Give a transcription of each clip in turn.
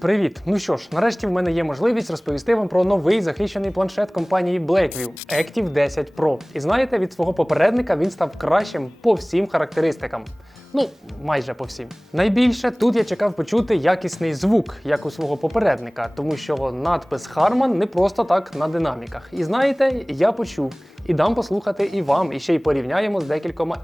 Привіт! Ну що ж, нарешті в мене є можливість розповісти вам про новий захищений планшет компанії Blackview Active 10 Pro. І знаєте, від свого попередника він став кращим по всім характеристикам. Ну, майже по всім. Найбільше тут я чекав почути якісний звук, як у свого попередника, тому що надпис Harman не просто так на динаміках. І знаєте, я почув і дам послухати і вам, і ще й порівняємо з декількома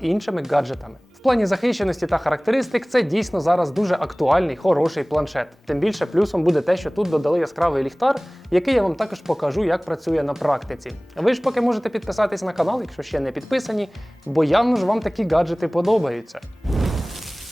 іншими гаджетами. В плані захищеності та характеристик це дійсно зараз дуже актуальний, хороший планшет. Тим більше плюсом буде те, що тут додали яскравий ліхтар, який я вам також покажу, як працює на практиці. Ви ж поки можете підписатись на канал, якщо ще не підписані, бо явно ж вам такі гаджети подобаються.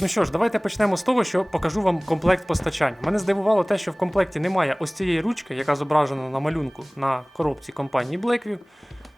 Ну що ж, давайте почнемо з того, що покажу вам комплект постачань. Мене здивувало те, що в комплекті немає ось цієї ручки, яка зображена на малюнку на коробці компанії Blackview.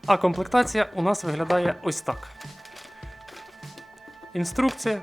А комплектація у нас виглядає ось так. Інструкція,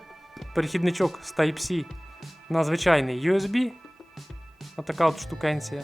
перехідничок з Type-C на звичайний USB. Отака от штукенція.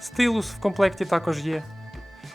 Стилус в комплекті також є.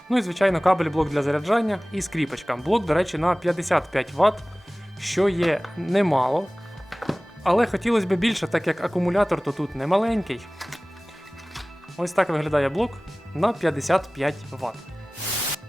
Ну і, звичайно, кабель блок для заряджання і скріпочка. Блок, до речі, на 55 Вт, що є немало. Але хотілося б більше, так як акумулятор то тут не маленький. Ось так виглядає блок на 55 Вт.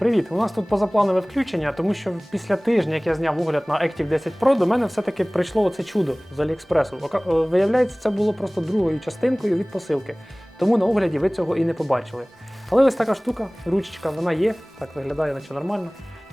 Привіт! У нас тут позапланове включення, тому що після тижня, як я зняв огляд на Active 10 Pro, до мене все-таки прийшло оце чудо з Аліекспресу. Е, Виявляється, це було просто другою частинкою від посилки. Тому на огляді ви цього і не побачили. Але ось така штука, ручечка, вона є, так виглядає, наче нормально.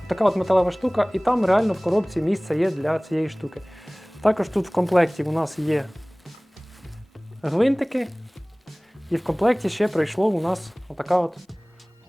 Така от металева штука, і там реально в коробці місце є для цієї штуки. Також тут в комплекті у нас є гвинтики, і в комплекті ще прийшло у нас отака от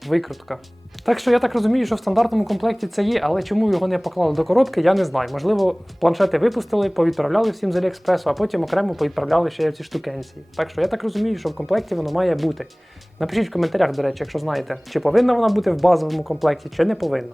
викрутка. Так що я так розумію, що в стандартному комплекті це є, але чому його не поклали до коробки, я не знаю. Можливо, планшети випустили, повідправляли всім з Аліекспресу, а потім окремо повідправляли ще ці штукенції. Так що я так розумію, що в комплекті воно має бути. Напишіть в коментарях, до речі, якщо знаєте, чи повинна вона бути в базовому комплекті, чи не повинна.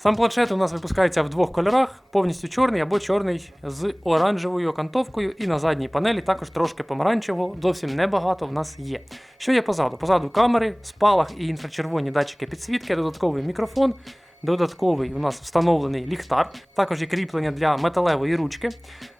Сам планшет у нас випускається в двох кольорах: повністю чорний або чорний з оранжевою окантовкою, і на задній панелі також трошки помаранчевого, зовсім небагато в нас є. Що є позаду? Позаду камери, спалах і інфрачервоні датчики підсвітки, додатковий мікрофон. Додатковий у нас встановлений ліхтар, також є кріплення для металевої ручки.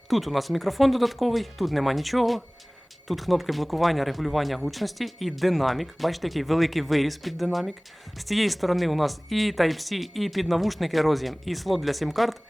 Тут у нас мікрофон додатковий, тут нема нічого. Тут кнопки блокування, регулювання гучності і динамік. Бачите, який великий виріз під динамік. З цієї сторони у нас і Type-C, і під навушники роз'єм, і слот для сім-карт,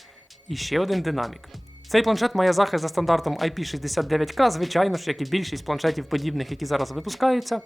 і ще один динамік. Цей планшет має захист за стандартом IP69K, звичайно ж, як і більшість планшетів подібних, які зараз випускаються.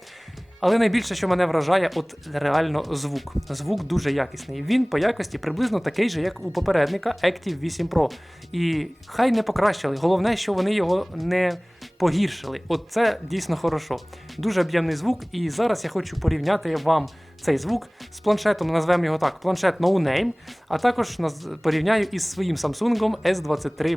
Але найбільше, що мене вражає, от реально звук. Звук дуже якісний. Він по якості приблизно такий же, як у попередника Active 8 Pro. І хай не покращили. Головне, що вони його не погіршили. От це дійсно хорошо. Дуже об'ємний звук, і зараз я хочу порівняти вам цей звук з планшетом, назвемо його так, планшет No Name, а також порівняю із своїм Samsung S23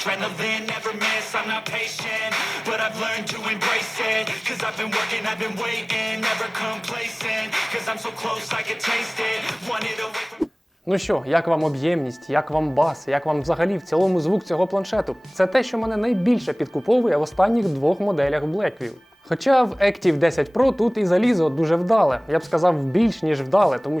adrenaline, never miss. I'm not patient, but I've learned to embrace it. Cause I've been working, I've been waiting, never complacent. Cause I'm so close, I can taste it. Wanted away from Ну що, як вам об'ємність, як вам бас, як вам взагалі в цілому звук цього планшету? Це те, що мене найбільше підкуповує в останніх двох моделях Blackview. Хоча в Active 10 Pro тут і залізо дуже вдале, я б сказав більш ніж вдале, тому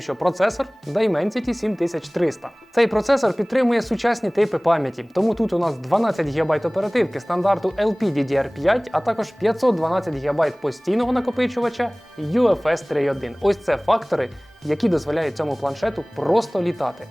що процесор Dimensity 7300. Цей процесор підтримує сучасні типи пам'яті, тому тут у нас 12 ГБ оперативки стандарту LPDDR5, а також 512 ГБ постійного накопичувача UFS 3.1. Ось це фактори, які дозволяють цьому планшету просто літати.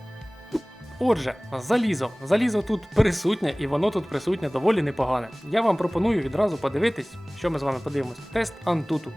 Отже, залізо. Залізо тут присутнє, і воно тут присутнє доволі непогане. Я вам пропоную відразу подивитись, що ми з вами подивимось. Тест Antutu.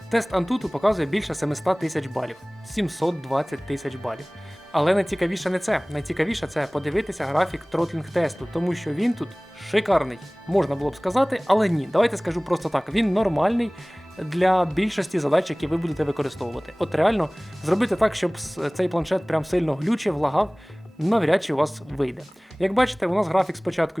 Тест Antutu показує більше 700 тисяч балів, 720 тисяч балів. Але найцікавіше не це. Найцікавіше це подивитися графік тротлінг тесту, тому що він тут шикарний. Можна було б сказати, але ні. Давайте скажу просто так: він нормальний для більшості задач, які ви будете використовувати. От реально зробити так, щоб цей планшет прям сильно глючив, лагав. Навряд чи у вас вийде. Як бачите, у нас графік спочатку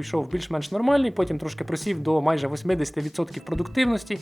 йшов більш-менш нормальний, потім трошки просів до майже 80% продуктивності.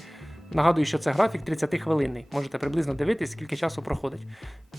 Нагадую, що це графік 30-хвилинний. Можете приблизно дивитись, скільки часу проходить.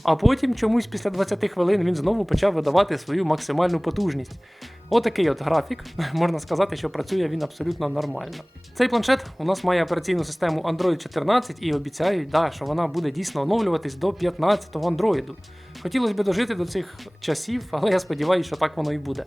А потім чомусь після 20 хвилин він знову почав видавати свою максимальну потужність. Отакий от графік. Можна сказати, що працює він абсолютно нормально. Цей планшет у нас має операційну систему Android 14 і обіцяють, да, що вона буде дійсно оновлюватись до 15-го Android. Хотілося б дожити до цих часів, але я сподіваюся, що так воно і буде.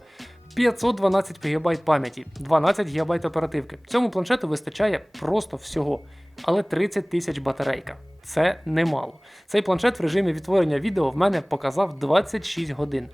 512 ГБ пам'яті, 12 ГБ оперативки. Цьому планшету вистачає просто всього. Але 30 тисяч батарейка. Це немало. Цей планшет в режимі відтворення відео в мене показав 26 годин.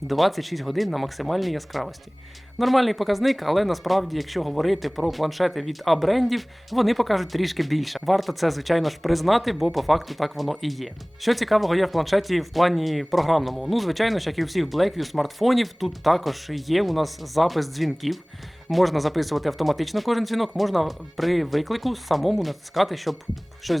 26 годин на максимальній яскравості. Нормальний показник, але насправді, якщо говорити про планшети від А-брендів, вони покажуть трішки більше. Варто це, звичайно ж, признати, бо по факту так воно і є. Що цікавого є в планшеті в плані програмному? Ну, звичайно ж, як і у всіх Blackview смартфонів, тут також є у нас запис дзвінків. Можна записувати автоматично кожен дзвінок, можна при виклику самому натискати, щоб щось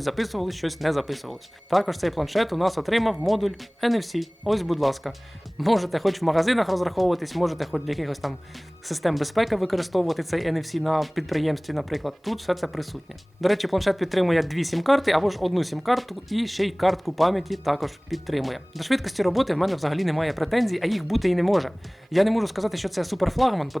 записувалось, щось не записувалось. Також цей планшет у нас отримав модуль NFC. Ось, будь ласка. Можете хоч в магазинах розраховуватись, можете хоч для якихось там систем безпеки використовувати цей NFC на підприємстві, наприклад. Тут все це присутнє. До речі, планшет підтримує дві сім-карти або ж одну сім-карту, і ще й картку пам'яті також підтримує. До швидкості роботи в мене взагалі немає претензій, а їх бути і не може. Я не можу сказати, що це суперфлагман по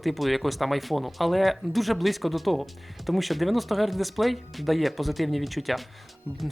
типу якогось там айфону, але дуже близько до того. Тому що 90 Гц дисплей дає позитивні відчуття.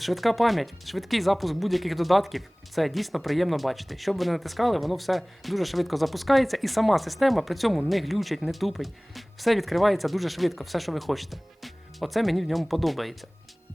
Швидка пам'ять, швидкий запуск будь-яких додатків. Це дійсно приємно бачити. Щоб ви не натискали, воно все дуже швидко запускається, і сама система при цьому не глючить, не тупить. Все відкривається дуже швидко, все, що ви хочете. Оце мені в ньому подобається.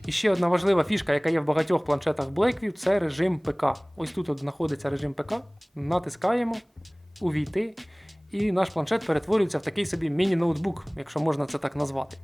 І ще одна важлива фішка, яка є в багатьох планшетах Blackview, це режим ПК. Ось тут от знаходиться режим ПК. Натискаємо, увійти, і наш планшет перетворюється в такий собі міні-ноутбук, якщо можна це так назвати.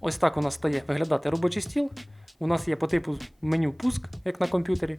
Ось так у нас стає виглядати робочий стіл. У нас є по типу меню пуск, як на комп'ютері.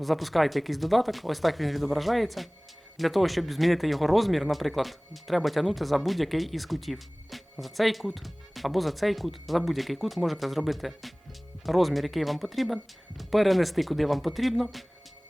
Запускаєте якийсь додаток, ось так він відображається. Для того, щоб змінити його розмір, наприклад, треба тягнути за будь-який із кутів. За цей кут або за цей кут. За будь-який кут можете зробити розмір, який вам потрібен, перенести куди вам потрібно,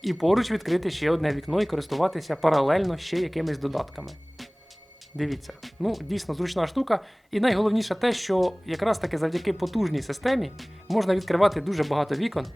і поруч відкрити ще одне вікно і користуватися паралельно ще якимись додатками. Дивіться, ну дійсно зручна штука. І найголовніше те, що якраз таки завдяки потужній системі можна відкривати дуже багато вікон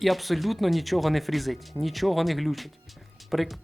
і абсолютно нічого не фрізить, нічого не глючить.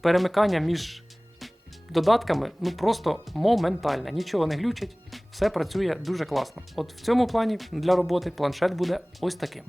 Перемикання між додатками ну просто моментальне, нічого не глючить, все працює дуже класно. От в цьому плані для роботи планшет буде ось таким.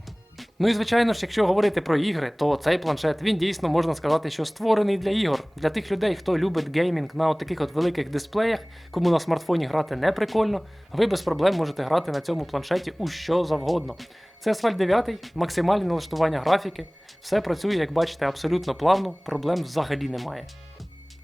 Ну і звичайно ж, якщо говорити про ігри, то цей планшет він дійсно можна сказати, що створений для ігор. Для тих людей, хто любить геймінг на от таких от великих дисплеях, кому на смартфоні грати не прикольно, ви без проблем можете грати на цьому планшеті у що завгодно. Це Asphalt 9, максимальне налаштування графіки, все працює, як бачите, абсолютно плавно, проблем взагалі немає.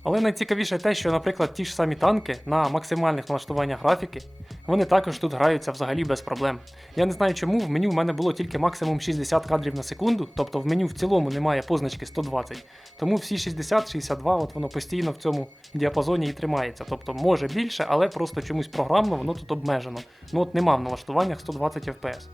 Але найцікавіше те, що, наприклад, ті ж самі танки на максимальних налаштуваннях графіки, вони також тут граються взагалі без проблем. Я не знаю чому, в меню в мене було тільки максимум 60 кадрів на секунду, тобто в меню в цілому немає позначки 120. Тому всі 60-62, от воно постійно в цьому діапазоні і тримається. Тобто може більше, але просто чомусь програмно воно тут обмежено. Ну от нема в налаштуваннях 120 FPS.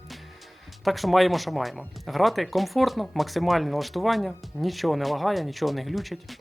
Так що маємо, що маємо. Грати комфортно, максимальне налаштування, нічого не лагає, нічого не глючить.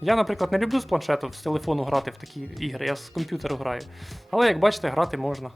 Я, наприклад, не люблю з планшету з телефону грати в такі ігри, я з комп'ютеру граю. Але як бачите, грати можна.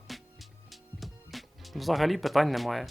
Взагалі питань немає.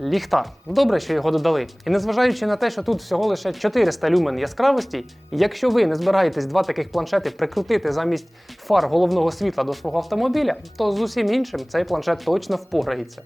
Ліхтар. Добре, що його додали. І незважаючи на те, що тут всього лише 400 люмен яскравості, якщо ви не збираєтесь два таких планшети прикрутити замість фар головного світла до свого автомобіля, то з усім іншим цей планшет точно впорається.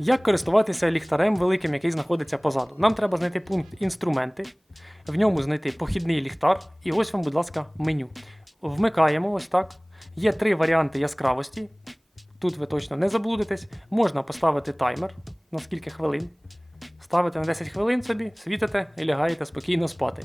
Як користуватися ліхтарем великим, який знаходиться позаду? Нам треба знайти пункт інструменти, в ньому знайти похідний ліхтар, і ось вам, будь ласка, меню. Вмикаємо ось так. Є три варіанти яскравості. Тут ви точно не заблудитесь. Можна поставити таймер на скільки хвилин. Ставите на 10 хвилин собі, світите і лягаєте спокійно спати.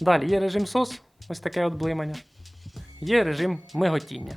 Далі є режим SOS, ось таке от блимання. Є режим миготіння.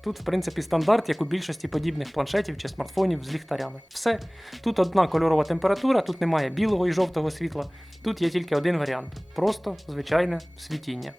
Тут, в принципі, стандарт, як у більшості подібних планшетів чи смартфонів з ліхтарями. Все. Тут одна кольорова температура, тут немає білого і жовтого світла. Тут є тільки один варіант просто звичайне світіння.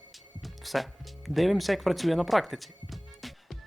Все. Дивимося, як працює на практиці.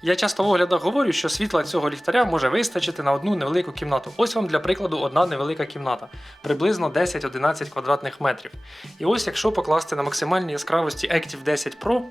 Я часто в оглядах говорю, що світла цього ліхтаря може вистачити на одну невелику кімнату. Ось вам для прикладу одна невелика кімната, приблизно 10-11 квадратних метрів. І ось якщо покласти на максимальній яскравості Active 10 Pro,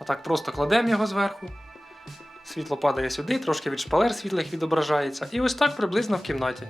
отак просто кладемо його зверху. Світло падає сюди, трошки від шпалер світлих відображається. І ось так приблизно в кімнаті.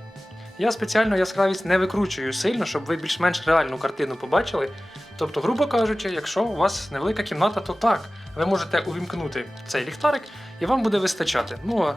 Я спеціально яскравість не викручую сильно, щоб ви більш-менш реальну картину побачили. Тобто, грубо кажучи, якщо у вас невелика кімната, то так, ви можете увімкнути цей ліхтарик і вам буде вистачати. Ну, а,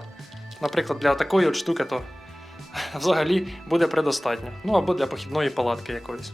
наприклад, для такої от штуки, то взагалі буде предостатньо. Ну або для похідної палатки якоїсь.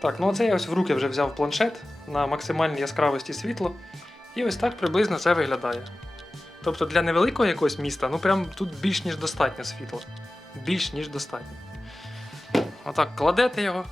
Так, ну оце я ось в руки вже взяв планшет на максимальній яскравості світло. І ось так приблизно це виглядає. Тобто для невеликого якогось міста, ну прям тут більш ніж достатньо світла. Більш ніж достатньо. Отак кладете його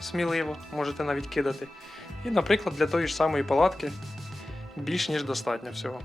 сміливо, можете навіть кидати. І, наприклад, для тої ж самої палатки більш ніж достатньо всього.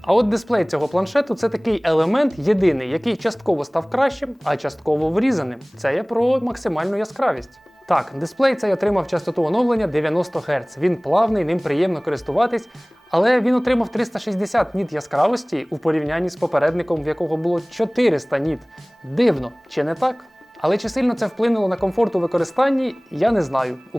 А от дисплей цього планшету це такий елемент єдиний, який частково став кращим, а частково врізаним. Це є про максимальну яскравість. Так, дисплей цей отримав частоту оновлення 90 Гц. Він плавний, ним приємно користуватись, але він отримав 360 ніт яскравості у порівнянні з попередником, в якого було 400 ніт. Дивно, чи не так? Але чи сильно це вплинуло на комфорт у використанні, я не знаю. У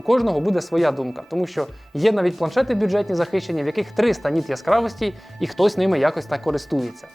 кожного буде своя думка, тому що є навіть планшети бюджетні захищені, в яких 300 ніт яскравості, і хтось ними якось так користується.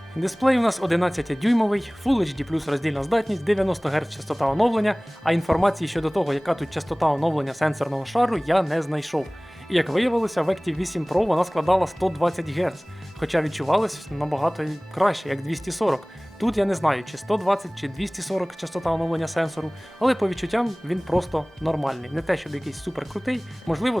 Дисплей у нас 11-дюймовий, Full HD плюс роздільна здатність, 90 Гц частота оновлення, а інформації щодо того, яка тут частота оновлення сенсорного шару, я не знайшов. І як виявилося, в Active 8 Pro вона складала 120 Гц, хоча відчувалось набагато краще, як 240. Тут я не знаю, чи 120, чи 240 частота оновлення сенсору, але по відчуттям він просто нормальний. Не те, щоб якийсь супер крутий, можливо,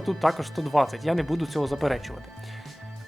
тут також 120, я не буду цього заперечувати.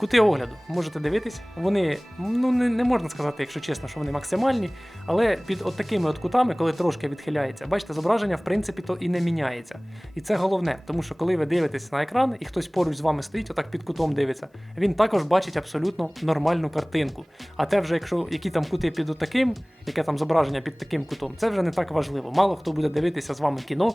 Кути огляду можете дивитись. Вони ну не, не можна сказати, якщо чесно, що вони максимальні, але під от такими от кутами, коли трошки відхиляється, бачите, зображення в принципі то і не міняється. І це головне, тому що коли ви дивитесь на екран і хтось поруч з вами стоїть, отак під кутом дивиться, він також бачить абсолютно нормальну картинку. А те вже, якщо які там кути під отаким, яке там зображення під таким кутом, це вже не так важливо. Мало хто буде дивитися з вами кіно,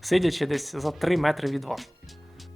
сидячи десь за 3 метри від вас.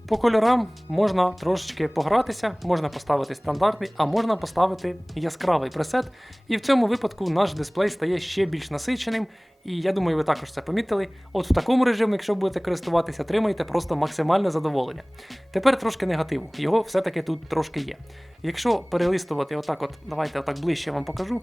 По кольорам можна трошечки погратися, можна поставити стандартний, а можна поставити яскравий пресет. І в цьому випадку наш дисплей стає ще більш насиченим. І я думаю, ви також це помітили. От в такому режимі, якщо будете користуватися, отримаєте просто максимальне задоволення. Тепер трошки негативу, його все-таки тут трошки є. Якщо перелистувати отак, от, давайте отак ближче вам покажу.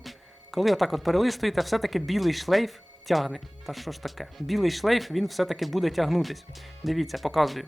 Коли отак от перелистуєте, все-таки білий шлейф тягне. Та що ж таке? Білий шлейф він все-таки буде тягнутись. Дивіться, показую.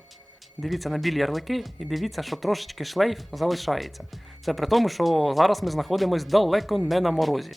Дивіться на білі ярлики і дивіться, що трошечки шлейф залишається. Це при тому, що зараз ми знаходимося далеко не на морозі,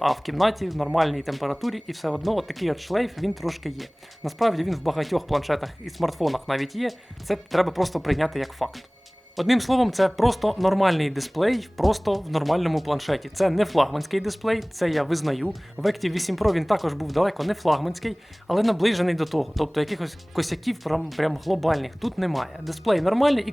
а в кімнаті в нормальній температурі, і все одно от такий от шлейф він трошки є. Насправді він в багатьох планшетах і смартфонах навіть є. Це треба просто прийняти як факт. Одним словом, це просто нормальний дисплей, просто в нормальному планшеті. Це не флагманський дисплей, це я визнаю. В Active 8 Pro він також був далеко не флагманський, але наближений до того. Тобто якихось косяків прям, прям глобальних тут немає. Дисплей нормальний і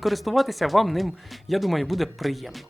користуватися вам ним, я думаю, буде приємно.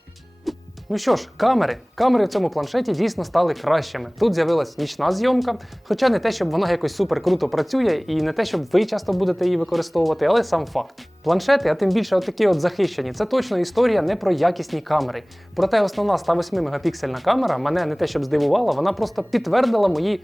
Ну що ж, камери. Камери в цьому планшеті дійсно стали кращими. Тут з'явилась нічна зйомка, хоча не те, щоб вона якось супер круто працює, і не те, щоб ви часто будете її використовувати, але сам факт. Планшети, а тим більше отакі от захищені, це точно історія не про якісні камери. Проте основна 108 мегапіксельна камера мене не те, щоб здивувала, вона просто підтвердила мої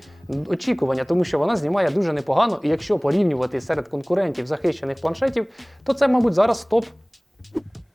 очікування, тому що вона знімає дуже непогано, і якщо порівнювати серед конкурентів захищених планшетів, то це, мабуть, зараз топ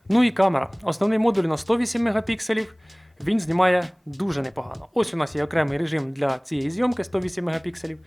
Ну і камера. Основний модуль на 108 мегапікселів. Він знімає дуже непогано. Ось у нас є окремий режим для цієї зйомки 108 мегапікселів.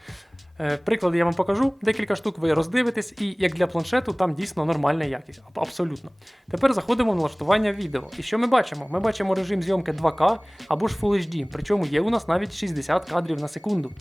Е, приклади я вам покажу, декілька штук ви роздивитесь, і як для планшету, там дійсно нормальна якість. Абсолютно. Тепер заходимо в налаштування відео. І що ми бачимо? Ми бачимо режим зйомки 2К або ж Full HD, причому є у нас навіть 60 кадрів на секунду.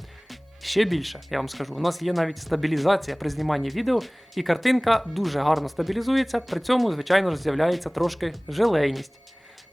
Ще більше, я вам скажу, у нас є навіть стабілізація при зніманні відео, і картинка дуже гарно стабілізується, при цьому, звичайно ж, з'являється трошки желейність.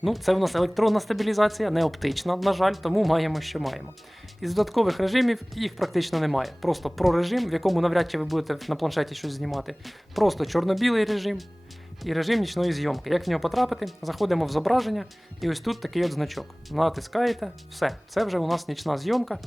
Ну, це у нас електронна стабілізація, не оптична, на жаль, тому маємо, що маємо. Із додаткових режимів їх практично немає. Просто про режим, в якому навряд чи ви будете на планшеті щось знімати. Просто чорно-білий режим і режим нічної зйомки. Як в нього потрапити? Заходимо в зображення, і ось тут такий от значок. Натискаєте, все, це вже у нас нічна зйомка.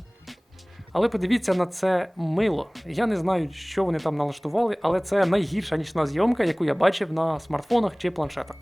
Але подивіться на це мило. Я не знаю, що вони там налаштували, але це найгірша нічна зйомка, яку я бачив на смартфонах чи планшетах.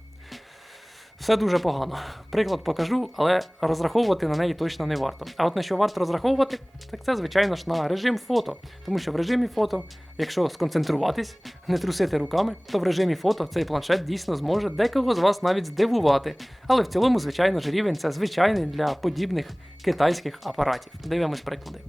Все дуже погано. Приклад покажу, але розраховувати на неї точно не варто. А от на що варто розраховувати, так це, звичайно ж, на режим фото. Тому що в режимі фото, якщо сконцентруватись, не трусити руками, то в режимі фото цей планшет дійсно зможе декого з вас навіть здивувати. Але в цілому, звичайно ж, рівень це звичайний для подібних китайських апаратів. Дивимось приклади.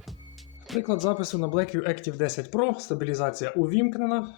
Приклад запису на Blackview Active 10 Pro, стабілізація увімкнена.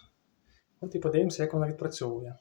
От і подивимося, як вона відпрацьовує.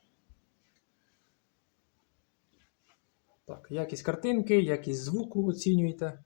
Так, якість картинки, якість звуку оцінюєте.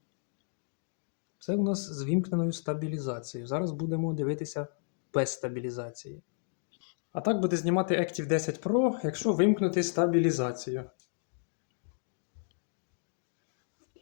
Це у нас з вімкненою стабілізацією. Зараз будемо дивитися без стабілізації. А так буде знімати Active 10 Pro, якщо вимкнути стабілізацію.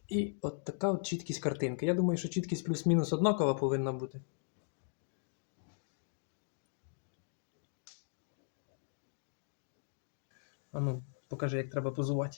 І от така от чіткість картинки. Я думаю, що чіткість плюс-мінус однакова повинна бути. А ну, покажи, як треба позувати.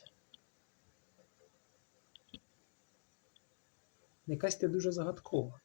Якась ти дуже загадкова.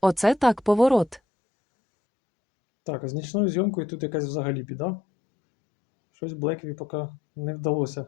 Оце так поворот. Так, а з нічною зйомкою тут якась взагалі біда. Щось Блекві поки не вдалося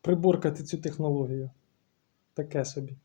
приборкати цю технологію. Таке собі.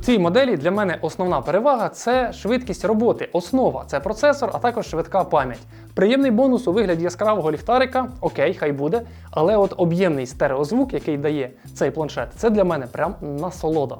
У цій моделі для мене основна перевага це швидкість роботи. Основа це процесор, а також швидка пам'ять. Приємний бонус у вигляді яскравого ліхтарика, окей, хай буде. Але от об'ємний стереозвук, який дає цей планшет, це для мене прям насолода.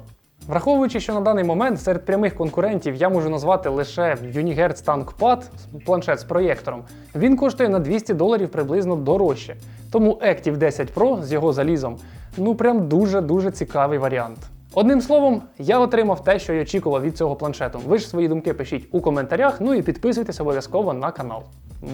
Враховуючи, що на даний момент серед прямих конкурентів я можу назвати лише Unihertz TankPad, планшет з проєктором, він коштує на 200 доларів приблизно дорожче. Тому Active 10 Pro з його залізом ну прям дуже-дуже цікавий варіант. Одним словом, я отримав те, що я очікував від цього планшету. Ви ж свої думки пишіть у коментарях, ну і підписуйтесь обов'язково на канал.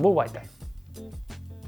Бувайте!